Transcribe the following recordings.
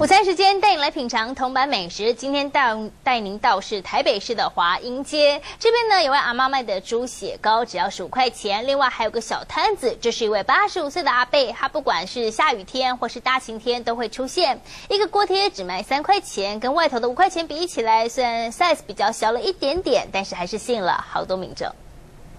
午餐时间带你来品尝铜板美食。今天带带您到是台北市的华阴街，这边呢有位阿妈卖的猪血糕，只要十五块钱。另外还有个小摊子，这是一位八十五岁的阿贝，他不管是下雨天或是大晴天都会出现。一个锅贴只卖三块钱，跟外头的五块钱比起来，虽然 size 比较小了一点点，但是还是吸引了好多民众。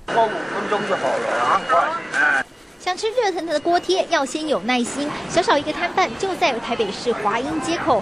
过五分钟就好了啊！想吃热腾腾的锅贴，要先有耐心。小小一个摊贩就在台北市华阴街口，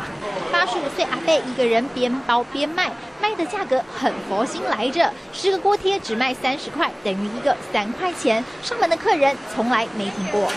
八十五岁阿贝一个人边包边卖，卖的价格很佛心来着，十个锅贴只卖三十块，等于一个三块钱。上门的客人从来没停过。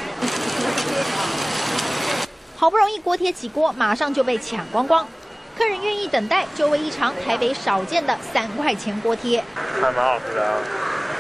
好不容易锅贴起锅，马上就被抢光光。客人愿意等待，就为一尝台北少见的三块钱锅贴。还蛮好吃的啊。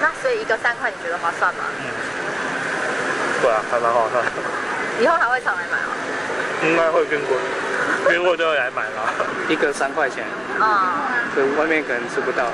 那所以一个三块，你觉得划算吗？对啊，还蛮好看。以后还会常来买吗？应该会变贵，变过就会来买了。一个三块钱，啊、所以外面可能吃不到。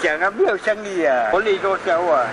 讲啊，没有生意啊，我力多小啊。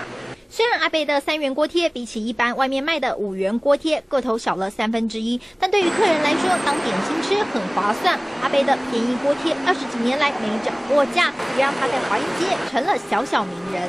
虽然阿贝的三元锅贴比起一般外面卖的五元锅贴个头小了三分之一，但对于客人来说，当点心吃很划算。阿贝的便宜锅贴二十几年来没涨过价，也让他在华阴街成了小小名人。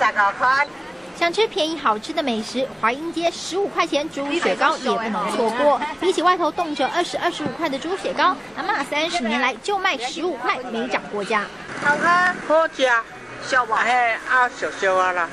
十九块。想吃便宜好吃的美食，华阴街十五块钱猪血糕也不能错过。比起外头动辄二十二十五块的猪血糕，阿妈三十年来就卖十五块，没涨过价。好喝，好吃，小吧。哎，啊，小小啊啦。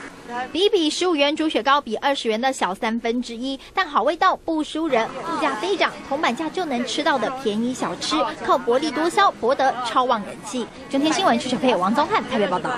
比比，十五元猪血糕比二十元的小三分之一，但好味道不输人。物价飞涨，铜板价就能吃到的便宜小吃，靠薄利多销博得超旺人气。中天新闻，曲小佩、王宗翰台北报道。